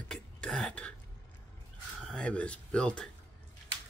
Look at that. Hive is built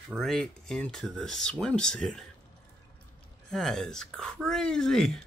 right into the swimsuit. That is crazy.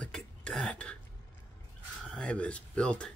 Look at that. Hive is built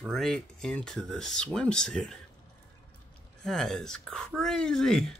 right into the swimsuit. That is crazy.